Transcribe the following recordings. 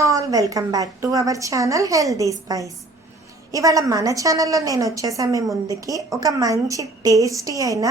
All welcome back to our channel healthy spice. ఇవాళ మన ఛానల్లో నేను వచ్చేసా మీ ముందుకి ఒక మంచి టేస్టీ అయిన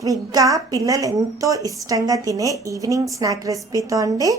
క్విక్గా పిల్లలు ఎంతో ఇష్టంగా తినే ఈవినింగ్ స్నాక్ రెసిపీతో అండి.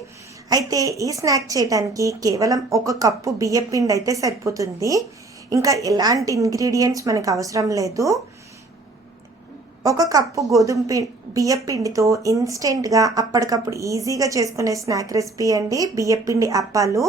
అయితే ఈ స్నాక్ చేయడానికి కేవలం ఒక కప్పు బియ్య పిండి అయితే సరిపోతుంది. ఇంకా ఎలాంటి ఇంగ్రీడియంట్స్ మనకు అవసరం లేదు. ఒక కప్పు గోధుమ పిండి బియ్యం పిండితో ఇన్స్టెంట్గా అప్పటికప్పుడు ఈజీగా చేసుకునే స్నాక్ రెసిపీ అండి. బియ్యం పిండి అప్పాలు.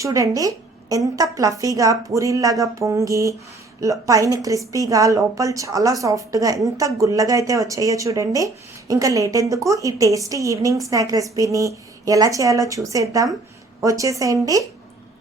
చూడండి ఎంత ప్లఫీగా పూరీల్లాగా పొంగి పైన క్రిస్పీగా లోపల చాలా సాఫ్ట్గా ఎంత గుల్లగా అయితే వచ్చాయో చూడండి. ఇంకా లేట్ ఎందుకు? ఈ టేస్టీ ఈవినింగ్ స్నాక్ రెసిపీని ఎలా చేయాలో చూసేద్దాం. వచ్చేసేయండి.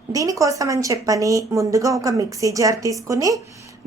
దీనికోసం అని చెప్పని ముందుగా ఒక మిక్సీ జార్ తీసుకుని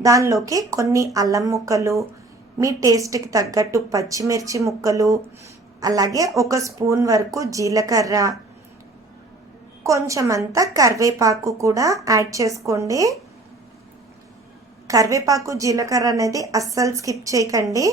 దానిలోకి కొన్ని అల్లం ముక్కలు మీ టేస్ట్కి తగ్గట్టు పచ్చిమిర్చి ముక్కలు అలాగే ఒక స్పూన్ వరకు జీలకర్ర కొంచెం అంతా కరివేపాకు కూడా యాడ్ చేసుకోండి. కరివేపాకు జీలకర్ర అనేది అస్సలు స్కిప్ చేయకండి.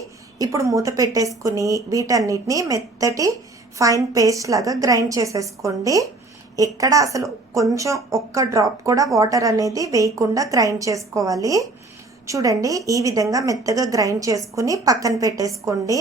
ఇప్పుడు మూత పెట్టేసుకుని వీటన్నిటిని మెత్తటి ఫైన్ పేస్ట్ లాగా గ్రైండ్ చేసేసుకోండి. ఎక్కడ అసలు కొంచెం ఒక్క డ్రాప్ కూడా వాటర్ అనేది వేయకుండా గ్రైండ్ చేసుకోవాలి. చూడండి ఈ విధంగా మెత్తగా గ్రైండ్ చేసుకుని పక్కన పెట్టేసుకోండి.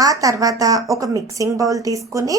ఆ తర్వాత ఒక మిక్సింగ్ బౌల్ తీసుకుని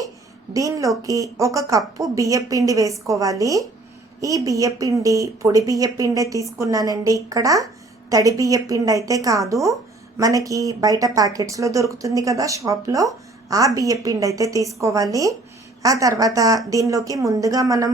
దీనిలోకి ఒక కప్పు బియ్యం పిండి వేసుకోవాలి. ఈ బియ్యం పిండి పొడి బియ్యం పిండే తీసుకున్నానండి ఇక్కడ. తడి బియ్యం పిండి అయితే కాదు. మనకి బయట ప్యాకెట్స్లో దొరుకుతుంది కదా షాప్లో. ఆ బియ్యం పిండి అయితే తీసుకోవాలి. ఆ తర్వాత దీనిలోకి ముందుగా మనం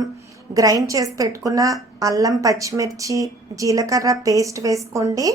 గ్రైండ్ చేసి పెట్టుకున్న అల్లం పచ్చిమిర్చి జీలకర్ర పేస్ట్ వేసుకోండి.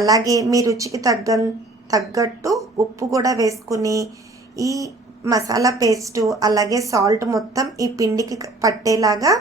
అలాగే మీ రుచికి తగ్గ తగ్గట్టు ఉప్పు కూడా వేసుకుని ఈ మసాలా పేస్ట్ అలాగే సాల్ట్ మొత్తం ఈ పిండికి పట్టేలాగా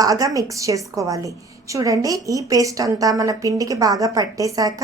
బాగా మిక్స్ చేసుకోవాలి. చూడండి ఈ పేస్ట్ అంతా మన పిండికి బాగా పట్టేశాక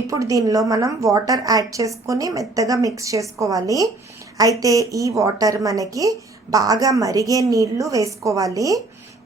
ఇప్పుడు దీనిలో మనం వాటర్ యాడ్ చేసుకుని మెత్తగా మిక్స్ చేసుకోవాలి. అయితే ఈ వాటర్ మనకి బాగా మరిగే నీళ్ళు వేసుకోవాలి.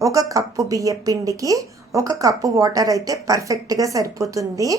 ఒక కప్పు బియ్య పిండికి ఒక కప్పు వాటర్ అయితే పర్ఫెక్ట్గా సరిపోతుంది.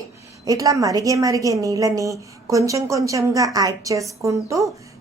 ఇట్లా మరిగే మరిగే నీళ్ళని కొంచెం కొంచెంగా యాడ్ చేసుకుంటూ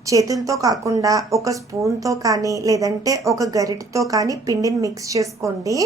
చేతులతో కాకుండా ఒక స్పూన్తో కానీ లేదంటే ఒక గరిటతో కానీ పిండిని మిక్స్ చేసుకోండి.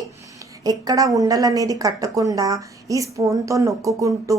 ఎక్కడ ఉండలనేది కట్టకుండా ఈ స్పూన్తో నొక్కుకుంటూ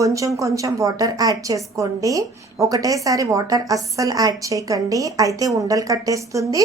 కొంచెం కొంచెం వాటర్ యాడ్ చేసుకోండి. ఒకటేసారి వాటర్ అస్సలు యాడ్ చేయకండి. అయితే ఉండలు కట్టేస్తుంది.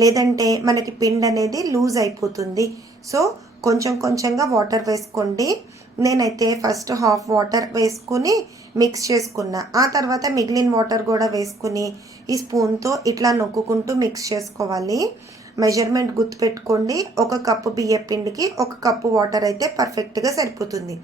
లేదంటే మనకి పిండి అనేది లూజ్ అయిపోతుంది. సో కొంచెం కొంచెంగా వాటర్ వేసుకోండి. నేనైతే ఫస్ట్ హాఫ్ వాటర్ వేసుకుని మిక్స్ చేసుకున్నా. ఆ తర్వాత మిగిలిన వాటర్ కూడా వేసుకుని ఈ స్పూన్తో ఇట్లా నొక్కుకుంటూ మిక్స్ చేసుకోవాలి. మెజర్మెంట్ గుర్తుపెట్టుకోండి. ఒక కప్పు బియ్య పిండికి ఒక కప్పు వాటర్ అయితే పర్ఫెక్ట్గా సరిపోతుంది.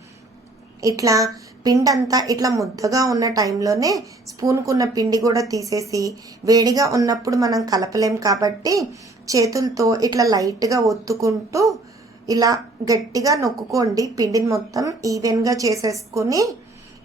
ఇట్లా పిండి అంతా ఇట్లా ముద్దగా ఉన్న టైంలోనే స్పూన్కున్న పిండి కూడా తీసేసి వేడిగా ఉన్నప్పుడు మనం కలపలేం కాబట్టి చేతులతో ఇట్లా లైట్గా ఒత్తుకుంటూ ఇలా గట్టిగా నొక్కుకోండి. పిండిని మొత్తం ఈవెన్గా చేసేసుకుని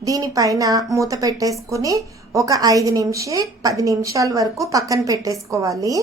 దీనిపైన మూత పెట్టేసుకుని ఒక ఐదు నిమిషం పది నిమిషాల వరకు పక్కన పెట్టేసుకోవాలి.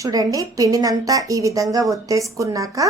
చూడండి పిండినంతా ఈ విధంగా ఒత్తేసుకున్నాక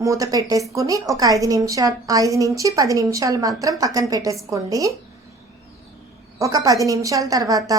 మూత పెట్టేసుకుని ఒక ఐదు నిమిషాలు ఐదు నుంచి పది నిమిషాలు మాత్రం పక్కన పెట్టేసుకోండి. ఒక పది నిమిషాల తర్వాత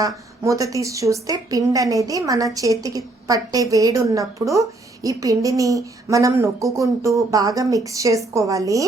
మూత తీసి చూస్తే పిండి అనేది మన చేతికి పట్టే వేడి ఉన్నప్పుడు ఈ పిండిని మనం నొక్కుకుంటూ బాగా మిక్స్ చేసుకోవాలి.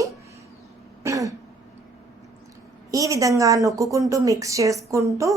ఈ విధంగా నొక్కుకుంటూ మిక్స్ చేసుకుంటూ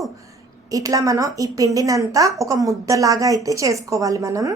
ఇట్లా మనం ఈ పిండినంతా ఒక ముద్దలాగా అయితే చేసుకోవాలి మనం.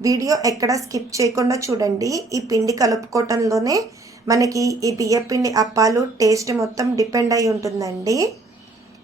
వీడియో ఎక్కడ స్కిప్ చేయకుండా చూడండి. ఈ పిండి కలుపుకోవటంలోనే మనకి ఈ బియ్యపిండి అప్పాలు టేస్ట్ మొత్తం డిపెండ్ అయి ఉంటుందండి.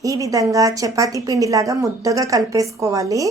ఈ విధంగా చపాతీ పిండిలాగా ముద్దగా కలిపేసుకోవాలి.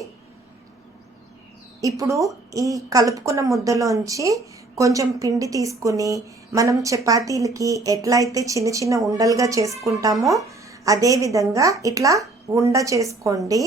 ఇప్పుడు ఈ కలుపుకున్న ముద్దలోంచి కొంచెం పిండి తీసుకుని మనం చపాతీలకి ఎట్లా అయితే చిన్న చిన్న ఉండలుగా చేసుకుంటామో అదే విధంగా ఇట్లా ఉండ చేసుకోండి.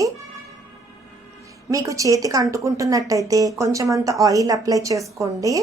మీకు చేతికి అంటుకుంటున్నట్టయితే కొంచెం అంత ఆయిల్ అప్లై చేసుకోండి.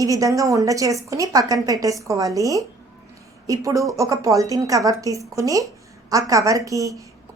ఈ విధంగా ఉండ చేసుకుని పక్కన పెట్టేసుకోవాలి. ఇప్పుడు ఒక పాలిథిన్ కవర్ తీసుకుని ఆ కవర్కి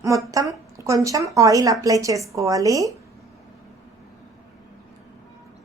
మొత్తం కొంచెం ఆయిల్ అప్లై చేసుకోవాలి.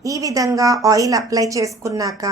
ఈ విధంగా ఆయిల్ అప్లై చేసుకున్నాక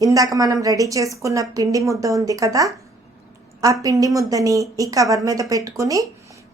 ఇందాక మనం రెడీ చేసుకున్న పిండి ముద్ద ఉంది కదా ఆ పిండి ముద్దని ఈ కవర్ మీద పెట్టుకుని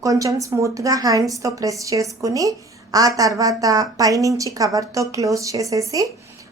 కొంచెం స్మూత్గా హ్యాండ్స్తో ప్రెస్ చేసుకుని ఆ తర్వాత పైనుంచి కవర్తో క్లోజ్ చేసేసి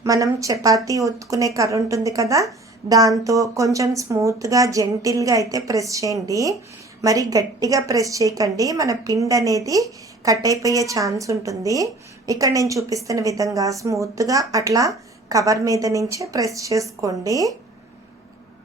మనం చపాతీ ఒత్తుకునే కర్ర ఉంటుంది కదా దాంతో కొంచెం స్మూత్గా జెంటిల్గా అయితే ప్రెస్ చేయండి. మరి గట్టిగా ప్రెస్ చేయకండి. మన పిండి అనేది కట్ అయిపోయే ఛాన్స్ ఉంటుంది. ఇక్కడ నేను చూపిస్తున్న విధంగా స్మూత్గా అట్లా కవర్ మీద నుంచే ప్రెస్ చేసుకోండి.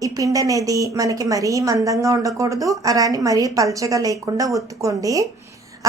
ఈ పిండి అనేది మనకి మరీ మందంగా ఉండకూడదు. అలాని మరీ పల్చగా లేకుండా ఒత్తుకోండి.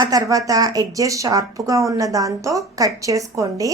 ఆ తర్వాత ఎడ్జెస్ షార్ప్గా ఉన్న దాంతో కట్ చేసుకోండి.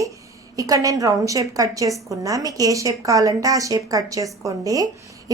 ఇక్కడ నేను రౌండ్ షేప్ కట్ చేసుకున్నా. మీకు ఏ షేప్ కావాలంటే ఆ షేప్ కట్ చేసుకోండి.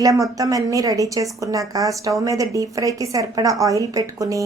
ఇలా మొత్తం అన్నీ రెడీ చేసుకున్నాక స్టవ్ మీద డీప్ ఫ్రైకి సరిపడా ఆయిల్ పెట్టుకుని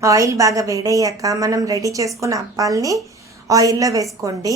ఆయిల్ బాగా వేడయ్యాక మనం రెడీ చేసుకున్న అప్పాలని ఆయిల్లో వేసుకోండి.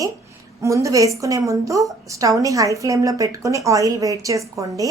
ముందు వేసుకునే ముందు స్టవ్ని హై ఫ్లేమ్లో పెట్టుకుని ఆయిల్ వేట్ చేసుకోండి.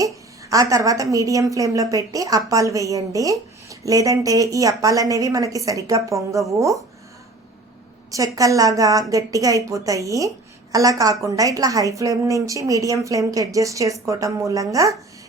ఆ తర్వాత మీడియం ఫ్లేమ్లో పెట్టి అప్పాలు వేయండి. లేదంటే ఈ అప్పాలు అనేవి మనకి సరిగ్గా పొంగవు. చెక్కల్లాగా గట్టిగా అయిపోతాయి. అలా కాకుండా ఇట్లా హై ఫ్లేమ్ నుంచి మీడియం ఫ్లేమ్కి అడ్జస్ట్ చేసుకోవటం మూలంగా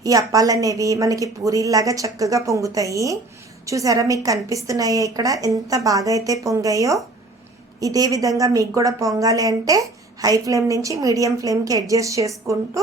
ఈ అప్పాలు అనేవి మనకి పూరీలాగా చక్కగా పొంగుతాయి. చూసారా మీకు కనిపిస్తున్నాయి ఇక్కడ? ఎంత బాగా అయితే పొంగాయో. ఇదే విధంగా మీకు కూడా పొంగాలి అంటే హై ఫ్లేమ్ నుంచి మీడియం ఫ్లేమ్కి అడ్జస్ట్ చేసుకుంటూ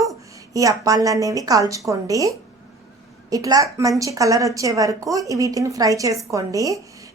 ఈ అప్పాలు అనేవి కాల్చుకోండి. ఇట్లా మంచి కలర్ వచ్చే వరకు వీటిని ఫ్రై చేసుకోండి.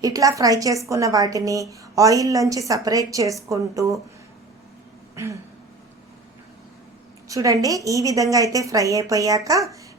ఇట్లా ఫ్రై చేసుకున్న వాటిని ఆయిల్లోంచి సపరేట్ చేసుకుంటూ చూడండి ఈ విధంగా అయితే ఫ్రై అయిపోయాక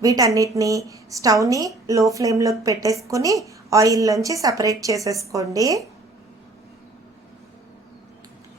వీటన్నిటిని స్టవ్ని లో ఫ్లేమ్లోకి పెట్టేసుకుని ఆయిల్లోంచి సపరేట్ చేసేసుకోండి.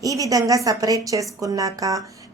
ఈ విధంగా సపరేట్ చేసుకున్నాక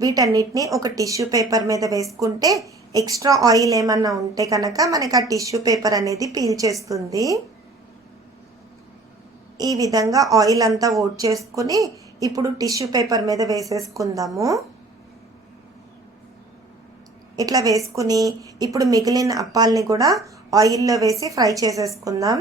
వీటన్నిటిని ఒక టిష్యూ పేపర్ మీద వేసుకుంటే ఎక్స్ట్రా ఆయిల్ ఏమన్నా ఉంటే కనుక మనకు ఆ టిష్యూ పేపర్ అనేది పీల్ చేస్తుంది. ఈ విధంగా ఆయిల్ అంతా ఓట్ చేసుకుని ఇప్పుడు టిష్యూ పేపర్ మీద వేసేసుకుందాము. ఇట్లా వేసుకుని ఇప్పుడు మిగిలిన అప్పాలని కూడా ఆయిల్లో వేసి ఫ్రై చేసేసుకుందాం.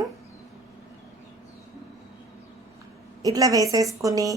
ఇట్లా వేసేసుకుని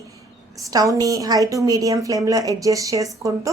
స్టవ్ని హై టు మీడియం ఫ్లేమ్లో అడ్జస్ట్ చేసుకుంటూ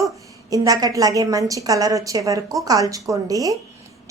ఇందాకట్లాగే మంచి కలర్ వచ్చే వరకు కాల్చుకోండి.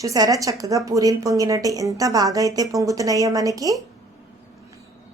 చూసారా? చక్కగా పూరీలు పొంగినట్టు ఎంత బాగా అయితే పొంగుతున్నాయో మనకి.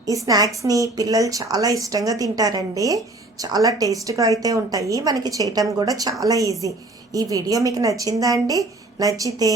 ఈ స్నాక్స్ని పిల్లలు చాలా ఇష్టంగా తింటారండి. చాలా టేస్ట్గా అయితే ఉంటాయి. మనకి చేయటం కూడా చాలా ఈజీ. ఈ వీడియో మీకు నచ్చిందా అండి? నచ్చితే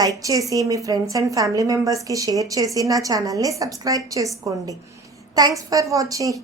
లైక్ చేసి మీ ఫ్రెండ్స్ అండ్ ఫ్యామిలీ మెంబర్స్కి షేర్ చేసి నా ఛానల్ని సబ్స్క్రైబ్ చేసుకోండి. Thanks for watching.